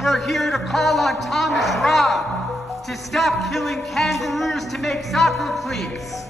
We're here to call on Thomas Rabe to stop killing kangaroos to make soccer cleats.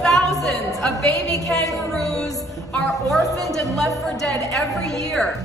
Thousands of baby kangaroos are orphaned and left for dead every year.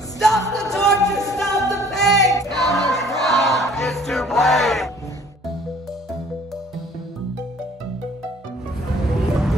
Stop the torture!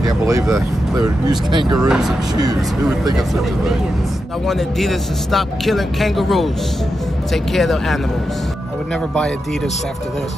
Can't believe that they would use kangaroos as shoes. Who would think of such a thing? I want Adidas to stop killing kangaroos. Take care of the animals. I would never buy Adidas after this.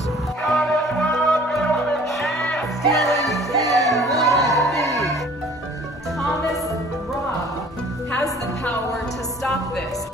Thomas Rabe has the power to stop this.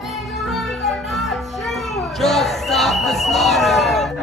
Kangaroos are not shoes! Just stop the slaughter!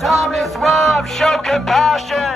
Thomas Rabe, show compassion!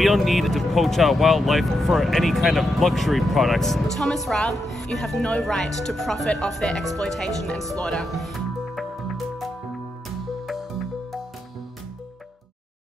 We don't need to poach our wildlife for any kind of luxury products. Thomas Rabe, you have no right to profit off their exploitation and slaughter.